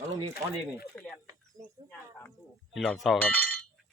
เราลงนี้ถอนอีกนี่นี่รอบเศร้าครับ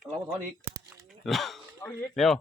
เราก็ถอนอีกเร็ว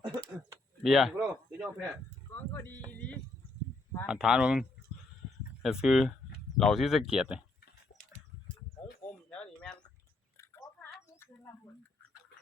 เบียร์ดูแล้วจะย่อมแพ้ของก็ดีดีอันทานมึงจะซื้อเหล่าที่สะเกียดเลยของผมแถวนี้แม่น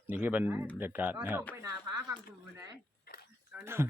นี่คือบรรยากาศตอนนะคลรับ งไปหนาผาฟังสูไหนตอนลง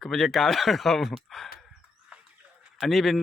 คือบรรยากาศครับ อันนี้เป็น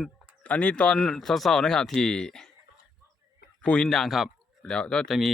อันนี้ตอนเศร้าๆนะครับ ที่ผู้หินด่างครับ แล้วก็จะมี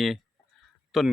ต้น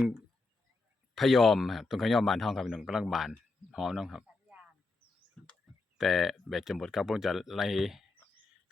พยอมครับต้นพยอมบานทองครับพี่น้องกำลังบานหอมน้องครับ แต่แบตจะหมดครับผมจะไล่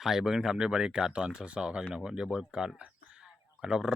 ไทยเบิ้งครับด้วยบรรยากาศตอนเศร้าๆครับพี่น้องเดี๋ยวบรรยากาศ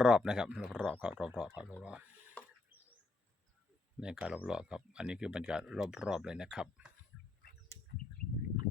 รอบๆนะครับรอบๆครับรอบๆครับรอบๆบรรยากาศรอบๆครับ อันนี้คือบรรยากาศรอบๆเลยนะครับ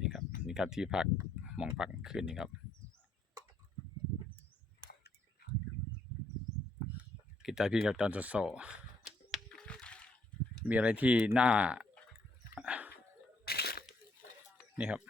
นี่ครับนี่ครับที่พัก มองพักคืนนี่ครับกีตาร์พี่กับจอนโซมีอะไรที่น่านี่ครับ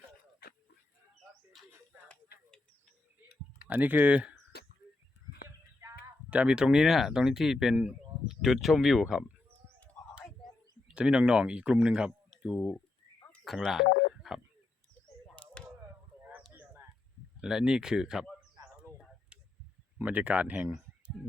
อันนี้คือ จะมีตรงนี้นะฮะตรงนี้ที่เป็นจุดชมวิวครับ จะมีน้องๆอีกกลุ่มหนึ่งครับ อยู่ข้างล่างครับ และนี่คือครับบรรยากาศแห่ง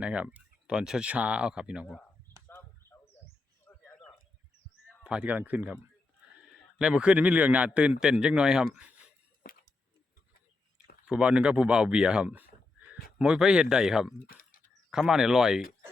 นะครับ ตอนเช้าๆครับพี่น้องครับพาที่กำลังขึ้นครับและมื่อคืนมีเรื่องน่าตื่นเต้นจักหน่อยครับ ผู้เบาหนึ่งก็ผู้เบาเบียร์ครับมวยไปเห็ดใดครับเข้ามาเนี่ยลอย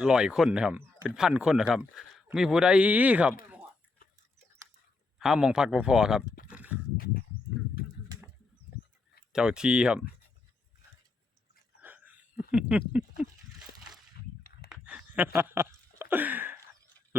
ลอยคนนะครับ เป็นพันคนนะครับ มีผู้ใดครับห้ามองพักบ่พอครับ เจ้าทีครับ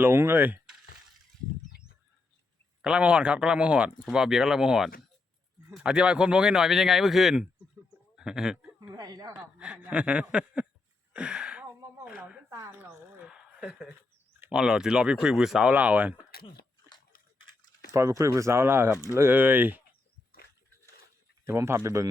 หลงเลยกำลังมาหอดครับกำลังมาหอดผู้บ่าวเบียร์กำลังมาหอด อธิบายความหลงให้หน่อยเป็นยังไงเมื่อคืนเมื่อยแล้วครับเมาเมาเมาเหล่าจะตางเหล่าเว้ยอ๋อเหรอที่รอไปคุยผู้สาวลาวอันพอไปคุยผู้สาวลาวครับ เลย เดี๋ยวผมพาไปเบิง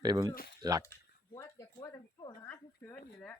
ไปเบิงหลักหัวจะโทษหาทุกเชิญอยู่แล้ว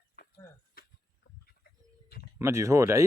มันจิโทษได้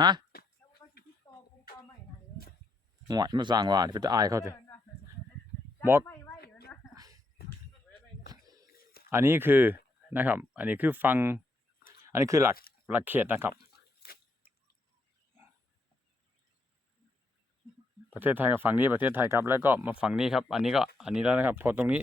ฮะแล้วก็สิติดต่อผมต่อไม่ให้เลยห่วยมันสร้างว่าไปจะอายเขาสิบอก อันนี้คือนะครับ อันนี้คือฟัง อันนี้คือหลักหลักเขตนะครับ ประเทศไทยกับฝั่งนี้ประเทศไทยครับ แล้วก็มาฝั่งนี้ครับ อันนี้ก็อันนี้แล้วนะครับ พอตรงนี้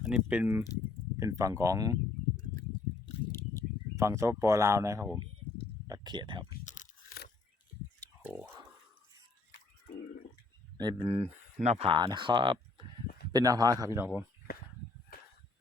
อันนี้เป็นเป็นฝั่งของฝั่งสปปลาวนะครับผมหลักเขตครับโอ้นี่เป็นหน้าผานะครับ เป็นหน้าผาครับพี่น้องผม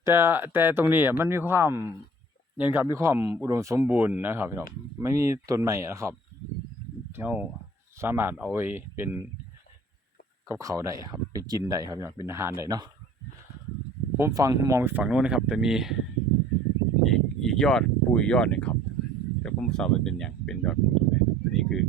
แต่แต่ตรงนี้มันมีความยังครับมีความอุดมสมบูรณ์นะครับพี่น้องไม่มีต้นไม้นะครับที่า สามารถเอาไปเป็นกับเขาได้ครับไปกินได้ครับพี่น้องเป็นอาหารได้เนาะผมฟังมองไปฝั่งนู้นนะครับ แต่มีอีกอีกยอดภูอีกยอดนึงครับแต่ผมไม่ทราบว่าเป็นอย่างเป็นยอดภูตรงไหนครับนนี้คือ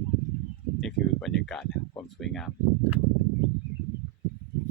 นี่คือบรรยากาศความสวยงาม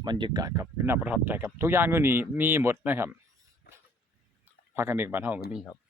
บรรยากาศครับน่าประทับใจครับ ทุกอย่างอยู่นี่มีหมดนะครับภาคกันเด็กบ้านเฮาก็มีครับ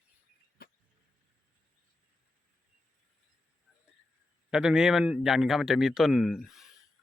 แล้วตรงนี้มันอย่างหนึ่งครับมันจะมีต้น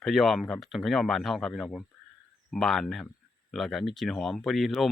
พยอมครับต้นพยอมบานเฮาครับพี่น้องผมบานนะครับแล้วก็มีกลิ่นหอมพอดีลม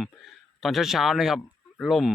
ตอนเช้าๆนะครับลม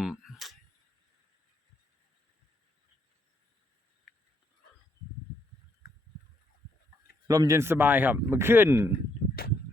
ลมเย็นสบายครับเมื่อคืน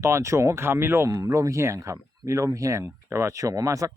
ตอนช่วงหัวค่ำมีลมลมแห้งครับ มีลมแห้งแต่ว่าช่วงประมาณสัก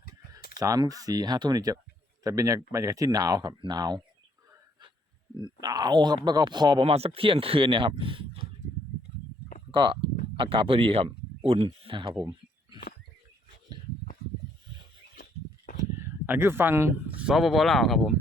สามสี่ห้าทุ่มนี่จะจะเป็นบรรยากาศที่หนาวครับหนาว หนาวครับ แล้วก็พอประมาณสักเที่ยงคืนเนี่ยครับ ก็อากาศพอดีครับ อุ่นนะครับผม อันคือฟังสปปลาวครับผม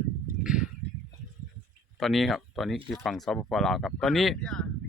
ตอนนี้ครับ ตอนนี้คือฟังสปปลาวครับ ตอนนี้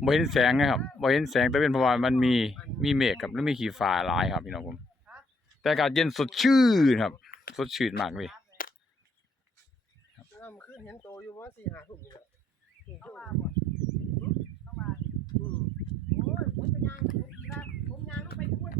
บ่เห็นแสงนะครับบ่เห็นแสงแต่เป็นเพราะว่ามันมีมีเมฆครับแล้วมีขีฟ้าหลายครับพี่น้องผม แต่อากาศเย็นสดชื่นครับ สดชื่นมากเลย อ้ำขึ้นเห็นโตอยู่ว่าสี่หาทุ่มนี่แหละเอามาบ่อามาอืมโอ้ยผมไปงานผมดีมากผมงานต้องไปดูเลย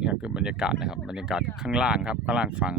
นี่คือบรรยากาศนะครับ บรรยากาศข้างล่างครับข้างล่างฝั่ง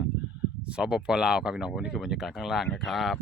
สปปลาวครับพี่น้องผมนี่คือบรรยากาศข้างล่างนะครับ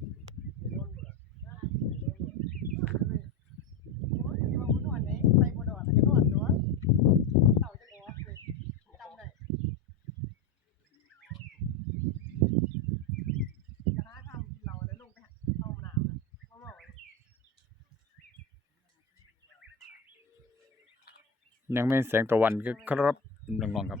ยังไม่แสงตะวันก็ครับน้องๆครับ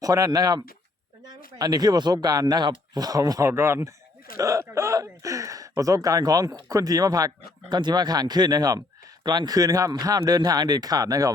เพราะนั้นนะครับ อันนี้คือประสบการณ์นะครับบอกบอกก่อน ประสบการณ์ของคนที่มาพักคนที่มาค้างคืนนะครับ กลางคืนครับ ห้ามเดินทางเด็ดขาดนะครับ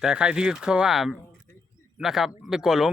แต่ใครที่เขาว่านะครับ ไม่กลัวหลง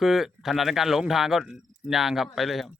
คือถนัดในการหลงทางก็ยางครับไปเลยครับ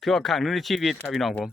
เพื่อครั้งนึงในชีวิตครับพี่น้องผม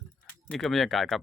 นี่คือบรรยากาศครับ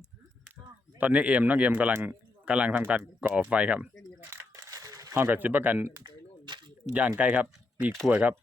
ตอนนี้เอ็มน้องเอ็มกำลังกำลังทำการก่อไฟครับห้องกับจิบประกันย่างไก่ครับปีกล้วยครับ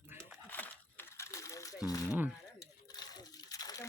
อืม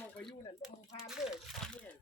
องไปยู่นั่นมองผ่านเลยตามเนี่ย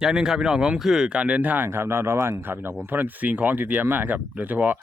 อย่างหนึ่งครับพี่น้องผมคือการเดินทางครับเราระวังครับพี่น้องผมเพราะสิ่งของที่เตรียมมาครับ โดยเฉพาะ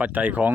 ปัจจัยของ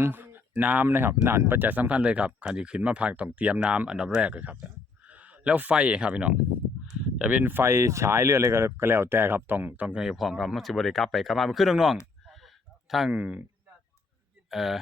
น้ำนะครับนั่นปัจจัยสำคัญเลยครับการที่ขึ้นมาพักต้องเตรียมน้ำอันดับแรกเลยครับ แล้วไฟครับพี่น้องจะเป็นไฟฉายเรืออะไรก็แล้วแต่ครับต้องต้องให้พร้อมครับมันสิบ่ได้กลับไปกลับมามันคือน้องๆทั้งเอ่อ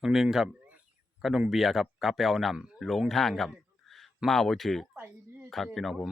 ตรงนึงครับ ก็ดงเบียร์ครับกลับไปเอาน้ำหลงทางครับ มาบ่ถือครับพี่น้องผม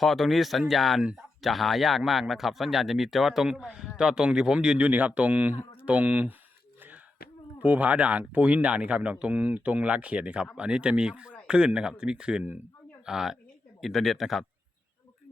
พราะตรงนี้สัญญาณจะหายากมากนะครับ สัญญาณจะมีแต่ว่าตรงแต่ว่าตรงที่ผมยืนอยู่นี่ครับ ตรงตรงภูผาด่างภูหินด่างนี่ครับพี่น้องตรงตรงลักเขตนี่ครับ อันนี้จะมีคลื่นนะครับ จะมีคลื่นอ่าอินเทอร์เน็ตนะครับ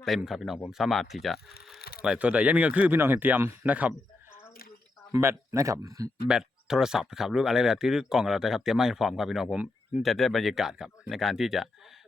เต็มครับพี่น้องผมสามารถที่จะไล่ตัวได้อย่างหนึงก็คือพี่น้องเห็นเตรียมนะครับ แบตนะครับ แบตโทรศัพท์นะครับหรืออะไรแล้วที่หรือกล่องอะไรนะครับเตรียมมาให้พร้อมครับพี่น้องผมจะได้บรรยากาศครับ ในการที่จะ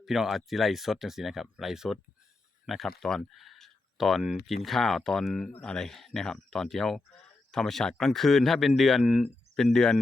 พี่น้องอาจจะไล่สดจังซี่นะครับไล่สด นะครับ ตอนตอนกินข้าวตอนอะไรนะครับ ตอนที่เขาธรรมชาติกลางคืนถ้าเป็นเดือนเป็นเดือน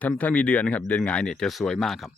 ถ้าถ้ามีเดือนนะครับ เดือนหงายเนี่ยจะสวยมากครับ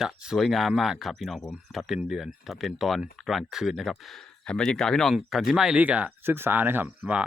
จะสวยงามมากครับพี่น้องผม ถ้าเป็นเดือน ถ้าเป็นตอนกลางคืนนะครับให้บรรยากาศพี่น้องกันที่ไม่ลิกอะศึกษานะครับ ว่า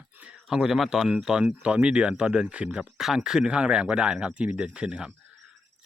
ห้องก็จะมาตอนตอนตอนมีเดือนตอนเดือนขึ้นครับข้างขึ้นหรือข้างแรมก็ได้นะครับ ที่มีเดือนขึ้นนะครับ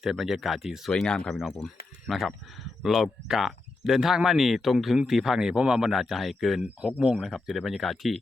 เป็นบรรยากาศที่สวยงามครับพี่น้องผมนะครับ เรากะ เดินทางมานี่ตรงถึงที่พักนี่ผมว่ามันอาจจะให้เกินหกโมงนะครับจะได้บรรยากาศที่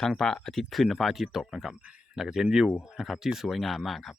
ทั้งพระอาทิตย์ขึ้นและพระอาทิตย์ตกนะครับแล้วก็เห็นวิวนะครับที่สวยงามมากครับ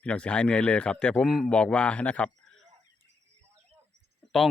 พี่น้องเสียหายเหนื่อยเลยครับ แต่ผมบอกว่านะครับ ต้อง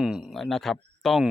นะครับต้อง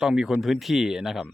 ต้องมีคนพื้นที่นะครับ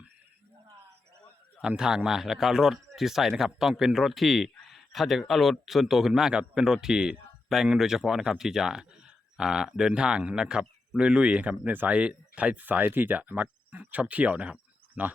นำทางมาแล้วก็รถที่ใส่นะครับ ต้องเป็นรถที่ถ้าจะเอารถส่วนตัวขึ้นมากครับ เป็นรถที่แต่งโดยเฉพาะนะครับที่จะอ่า เดินทางนะครับลุยๆครับในสายสายสายที่จะมักชอบเที่ยวนะครับเนาะ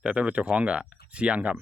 แต่ถ้ารถเจ้าของก็เสี่ยงครับ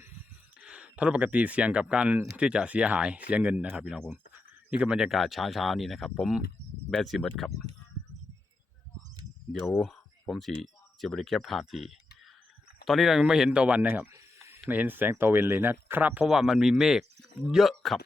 ถ้ารถปกติเสี่ยงกับการที่จะเสียหายเสียเงินนะครับพี่น้องผม นี่คือบรรยากาศเช้าๆนี่นะครับ ผมแบดสิเบิร์ดครับ เดี๋ยวผมสีเจะบริเก็บภาพทีตอนนี้เราไม่เห็นตะวันนะครับ ไม่เห็นแสงตะเวนเลยนะครับ เพราะว่ามันมีเมฆเยอะครับ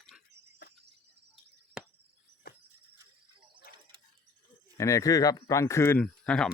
นนี้คือครับกลางคืนนะครับ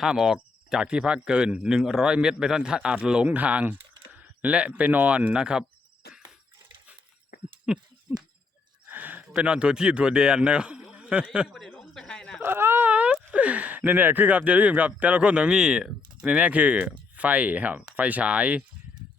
ห้ามออกจากที่พักเกินหนึ่งร้อยเมตร ไปท่านท่านอาจหลงทาง และไปนอนนะครับไปนอนถั่วที่ถั่วแดนนะครับนี่เนี่ยคือครับอย่าลืมครับ แต่ละคนต้องมีนี่เนี่ยคือไฟครับ ไฟฉาย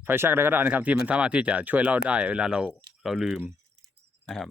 ไฟชักอะไรก็ได้นะครับ ที่มันสามารถที่จะช่วยเล่าได้ เวลาเราเราลืมนะครับ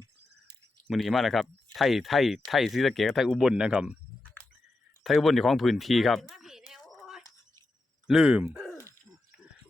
มือหนีมากนะครับ ไทยไทยไทยศรีสะเกษกับไทยอุบลนะครับ ไทยอุบลอยู่ของพื้นที่ครับ ลืม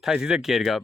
ไทยศรีสะเกษกับ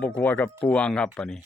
บกวัวกับปวงครับปะนี้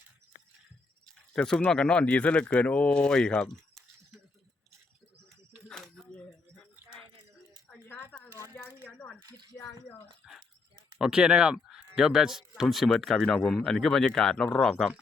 แต่ซุ่มนอนกันนอนดีซะเหลือเกิน โอ้ยครับโอเคนะครับ เดี๋ยวแบทผมสิเมิดครับพี่น้องผม อันนี้คือบรรยากาศรอบๆครับ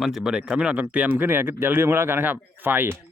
มันสิบ่ได้ครับพี่น้องต้องเตรียมขึ้นเนี่ยอย่าลืมกันแล้วกันนะครับ ไฟ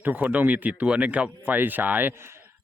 ทุกคนต้องมีติดตัวนะครับ ไฟฉาย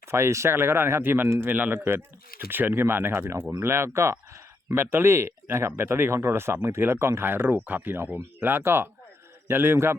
ไฟแช็กอะไรก็ได้นะครับ ที่มันเวลาเราเกิดฉุกเฉินขึ้นมานะครับ พี่น้องผมแล้วก็แบตเตอรี่นะครับแบตเตอรี่ของโทรศัพท์มือถือและกล้องถ่ายรูปครับพี่น้องผม แล้วก็อย่าลืมครับ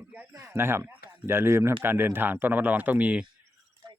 นะครับ อย่าลืมนะครับการเดินทางต้องระมัดระวังต้องมี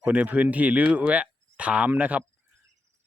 คนในพื้นที่หรือแวะถามนะครับ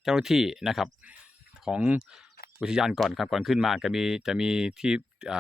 เจ้าหน้าที่นะครับของ อุทยานก่อนครับก่อนขึ้นมาก็มีจะมีที่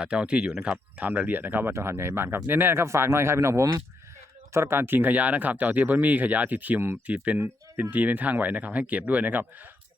เจ้าหน้าที่อยู่นะครับถามรายละเอียดนะครับว่าต้องทำยังไงบ้างครับแน่ๆครับฝากหน่อยครับพี่น้องผมสำหรับการทิ้งขยะนะครับ เจ้าที่เพิ่นมีขยะที่ทิมที่เป็นเป็นทีเป็นทางไว้นะครับ ให้เก็บด้วยนะครับ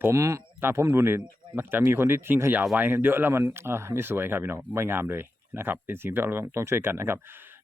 ผมตามผมดูนี่มักจะมีคนที่ทิ้งขยะไว้เยอะแล้วมันไม่สวยครับพี่น้องไม่งามเลยนะครับ เป็นสิ่งที่เราต้องต้องช่วยกันนะครับ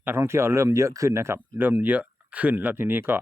นักท่องเที่ยวเริ่มเยอะขึ้นนะครับ เริ่มเยอะขึ้นแล้วทีนี้ก็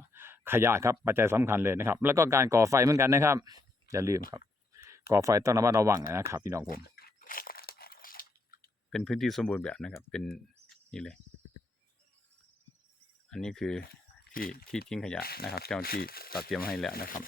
ขยะครับปัจจัยสำคัญเลยนะครับ แล้วก็การก่อไฟเหมือนกันนะครับอย่าลืมครับ ก่อไฟต้องระมัดระวังนะครับพี่น้องผม เป็นพื้นที่สมบูรณ์แบบนะครับ เป็นนี่เลย อันนี้คือที่ที่ทิ้งขยะนะครับ เจ้าที่ตัดเตรียมให้แล้วนะครับ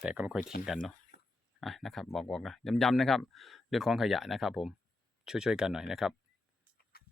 แต่ก็ไม่ค่อยทิ้งกันเนาะอะนะครับ บอกบอกนะย้ำๆนะครับ เรื่องของขยะนะครับ ผมช่วยๆกันหน่อยนะครับ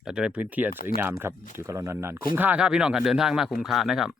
เราจะได้พื้นที่อันสวยงามครับอยู่กับเรานานๆคุ้มค่าครับพี่น้องการเดินทางมากคุ้มค่านะครับ